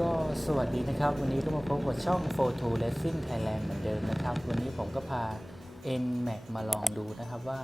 ก็สวัสดีนะครับ วันนี้ก็มาพบกับช่อง Photo Racing Thailand เหมือนเดิมนะครับ วันนี้ผมก็พา NMAX มาลองดูนะครับว่า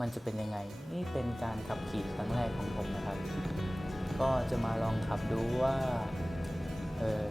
มันจะเป็นยังไง นี่เป็นการขับขี่ครั้งแรกของผมนะครับ ก็จะมาลองขับดูว่าเออ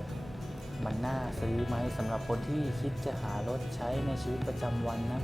มันน่าซื้อไหมสำหรับคนที่คิดจะหารถใช้ในชีวิตประจำวันนะ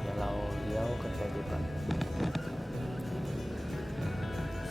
เดี๋ยวเราเลี้ยวกันไปดูก่อน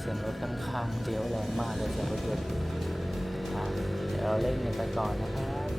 สียงรถข้างๆเลี้ยวแรงมากเลยเสียงรถยนต์เดี๋ยวเราเล่นกันไปก่อนนะครับ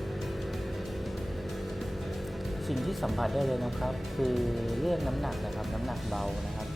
สิ่งที่สัมผัสได้เลยนะครับ คือเรื่องน้ำหนักนะครับ น้ำหนักเบานะครับ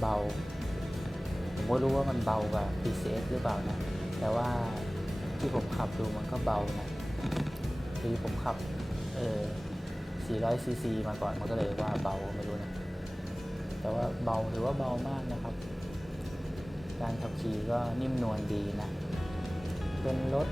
เบา ผมก็รู้ว่ามันเบากว่า PCX หรือเปล่านะ แต่ว่าที่ผมขับดูมันก็เบานะคือผมขับเออ400ซีซีมาก่อนมันก็เลยว่าเบาไม่รู้นะ แต่ว่าเบาถือว่าเบามากนะครับ การขับขี่ก็นิ่มนวลดีนะ เป็นรถ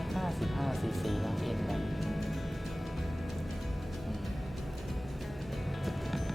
155 ซีซีนะเอ็นแม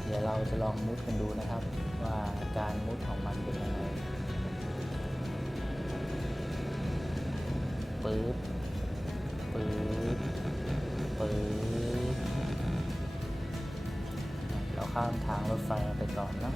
เดี๋ยวเราจะลองมุดกันดูนะครับ ว่าการมุดของมันเป็นยังไงปึ๊บปึ๊บปึ๊บเราข้ามทางรถไฟไปก่อนเนะ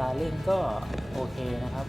ตราเร่งก็โอเคนะครับ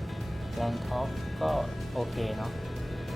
แรงท็อกก็โอเคเนาะ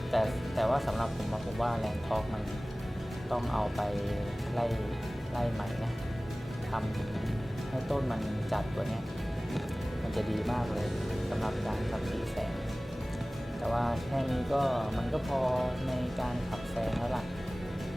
แต่แต่ว่าสำหรับผมอะผมว่าแรงท็อกมันต้องเอาไปไล่ไล่ใหม่นะทำให้ต้นมันจัดกว่าเนี้ยมันจะดีมากเลยสำหรับการขับขี่แซงแต่ว่าแค่นี้ก็มันก็พอในการขับแซงแล้วล่ะ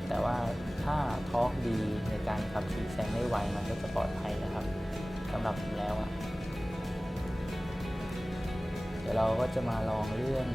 แต่ว่าถ้าทอกดีในการขับขี่แซงได้ไวมันก็จะปลอดภัยนะครับสำหรับผมแล้วอะ ดี๋ยวเราก็จะมาลองเรื่อง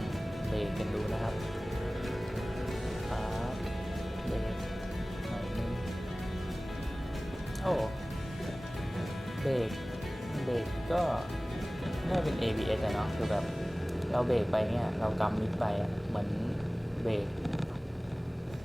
เบรกกันดูนะครับครับเบรกหน่อยนึงโอ้เบรกเบรกก็น่าเป็น ABS อะเนาะคือแบบเราเบรกไปเนี่ยเรากำมิดไปอะเหมือนเบรก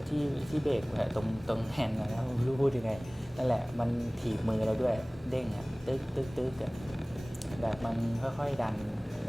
ที่ที่เบรกแบบตรงตรงแฮนด์นะนะไม่รู้พูดยังไงนั่นแหละมันถีบมือเราด้วยเด้งอะตึ๊กตึ๊กตึ๊กอะแบบมันค่อยๆดัน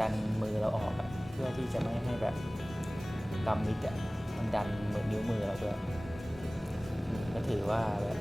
ดันมือเราออกอะเพื่อที่จะไม่ให้แบบกำมิดอะมันดันมือนนิ้วมือเราด้วยก็ถือว่าแบบ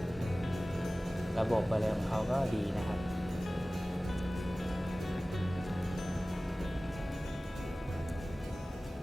ระบบอะไรของเขาก็ดีนะครับ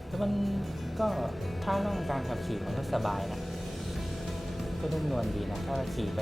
แล้วมันก็ถ้านั่งการขับขี่มันก็สบายนะก็นุ่มนวลดีนะถ้าขี่ไป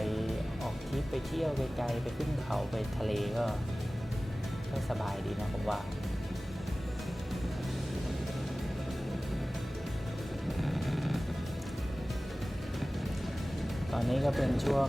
ออกทริปไปเที่ยวไกลๆไปขึ้นเขาไปทะเลก็ก็สบายดีนะผมว่า อนนี้ก็เป็นช่วง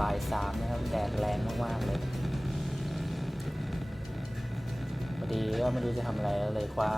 บ่ายสามนะครับ แดดแรงมากๆเลยพอดีก็ไม่รู้จะทำอะไรเลยคว้า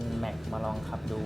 N Max มาลองขับดู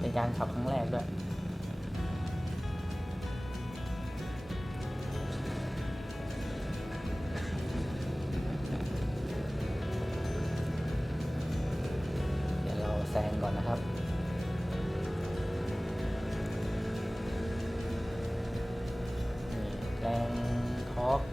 เป็นการขับครั้งแรกด้วย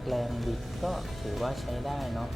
แรงบิดก็ถือว่าใช้ได้เนาะ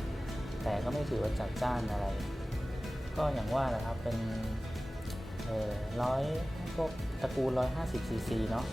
แต่ก็ไม่ถือว่าจัดจ้านอะไร ก็อย่างว่าแหละครับเป็นเอ่อร้อยพวกตระกูลร้อยห้าสิบซีซีเนาะ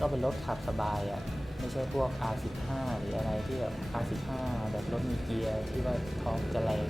ก็เป็นรถขับสบายอะ่ะไม่ใช่พวก R15 หรืออะไรที่แบบ R15 แบบรถมีเกียร์ที่ว่าท้องจะแรง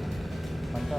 มันก็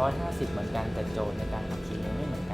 ร้อยห้าสิบเหมือนกันแต่โจทย์ในการขับขี่มันไม่เหมือนกัน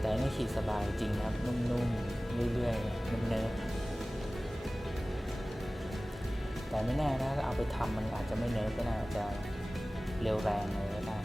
แต่นี่ขี่สบายจริงครับ นุ่มๆ เรื่อยๆนุ่มเนิบๆแต่ไม่แน่นะถ้าเอาไปทำมันอาจจะไม่เนิร์ฟก็ได้อาจจะเร็วแรงเลยก็ได้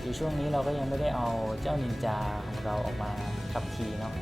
อยู่ช่วงนี้เราก็ยังไม่ได้เอาเจ้านินจาของเราออกมาขับขี่เนาะ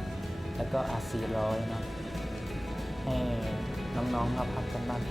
แล้วก็อาซีร้อยเนาะให้ น้องๆมาพักกันบ้าง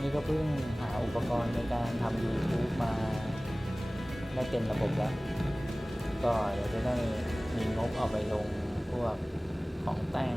นี่ก็เพิ่งหาอุปกรณ์ในการทำ YouTube มาได้เต็มระบบแล้ว ก็เดี๋ยวจะได้มีงบเอาไปลงพวกของแต่ง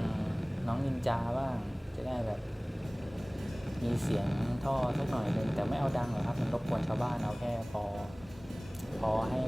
น้องนินจาบ้าง จะได้แบบ มีเสียงท่อสักหน่อยหนึงแต่ไม่เอาดังหรอกครับ มันรบกวนชาวบ้านเอาแค่พอ พอให้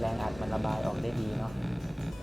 แรงอัดมันระบายออกได้ดีเนาะ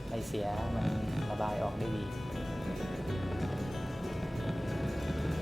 ไอเสียมันระบายออกได้ดี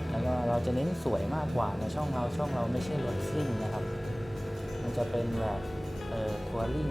แล้วก็เราจะเน้นสวยมากกว่าในช่องเราช่องเราไม่ใช่รถซิ่งนะครับ มันจะเป็นแบบเอ่อทัวริง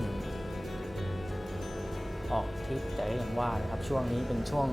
ออกทริปแต่ก็ยังว่านะครับช่วงนี้เป็นช่วง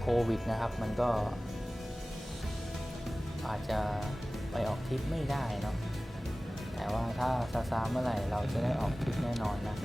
โควิดนะครับ มันก็อาจจะไปออกทริปไม่ได้เนาะแต่ ว่าถ้าซาซาเมื่อไหร่เราจะได้ออกทริปแน่นอนนะ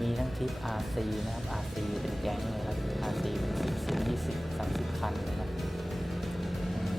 มีทั้งทริป RC นะครับ RC เป็นแก๊งเลยครับ RC เป็นสิบสิบยี่สิบสามสิบคันเลยนะอืม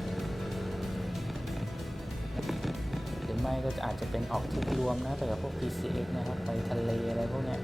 หรือไม่ก็อาจจะเป็นออกทริปรวมนะไปกับพวก PCX นะครับ ไปทะเลอะไรพวกเนี้ย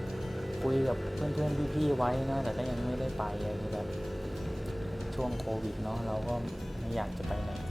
คุยกับเพื่อนๆพี่ๆไว้นะ แต่ก็ยังไม่ได้ไปอะคือแบบช่วงโควิดเนาะเราก็ไม่อยากจะไปไหน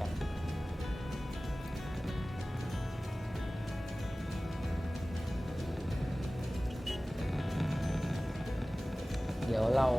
ดี๋ยวเรา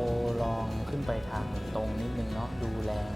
ลองขึ้นไปทางตรงนิดนึงเนาะดูแรง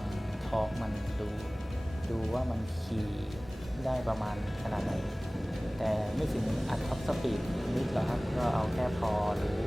ทอร์กมันดูดูว่ามันขี่ได้ประมาณขนาดไหน แต่ไม่ถึงอัดท็อปสปีดนิดหรอกครับ ก็เอาแค่พอหรือ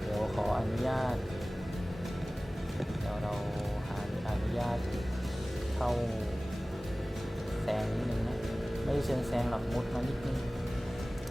เดี๋ยวขออนุญาต เดี๋ยวเราหาอนุญาตเข้าแซงนิดนึงนะ ไม่เชิงแซงหรอกมุดมานิดนึง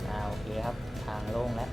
อ่าโอเคครับ ทางโล่งแล้ว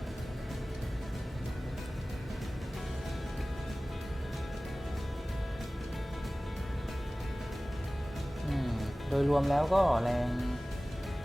ยรวมแล้วก็แรง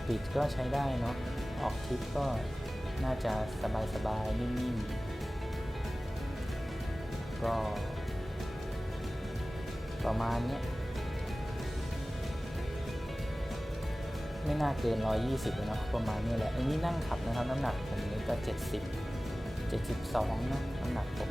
บิดก็ใช้ได้เนาะออกทริปก็น่าจะสบายๆนิ่มๆ ก็ประมาณเนี้ยไม่น่าเกิน 120เลยเนาะประมาณนี้แหละ อันนี้นั่งขับนะครับ น้ำหนักผมนี้ก็ 70 72เนะน้ำหนักผม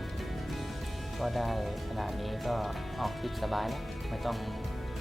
ก็ได้ขนาดนี้ก็ออกทริปสบายแล้ว ไม่ต้อง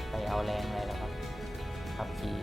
ไปเอาแรงอะไรแล้วครับ ขับขี่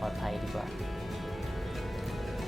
ปลอดภัยดีกว่า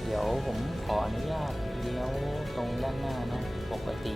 เดี๋ยวผมขออนุญาตเลี้ยวตรงด้านหน้านะปกติ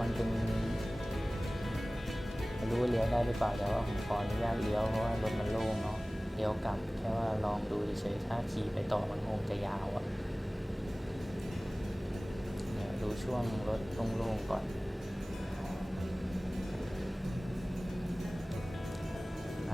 มันเป็นไม่รู้ว่าเลี้ยวได้หรือเปล่าแต่ว่าผมขออนุญาตเลี้ยวเพราะว่ารถมันโล่งเนาะเลี้ยวกลับแค่ว่าลองดูเฉยๆถ้าขี่ไปต่อมันคงจะยาวอะ่ะเดี๋ยวดูช่วงรถโล่งๆก่อน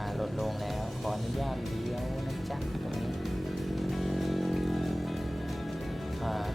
าลดลงแล้ว ขออนุญาตเลี้ยวนะจ๊ะตรงนี้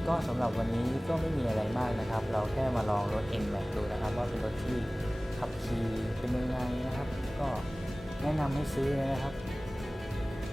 ก็สำหรับวันนี้ก็ไม่มีอะไรมากนะครับ เราแค่มาลองรถ n m a x ดูนะครับ ว่าเป็นรถที่ขับขี่เป็นยังไงนะครับ ก็แนะนำให้ซื้อนะครับ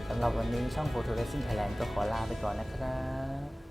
สำหรับวันนี้ช่อง Photo Racing Thailand ก็ขอลาไปก่อนนะครับ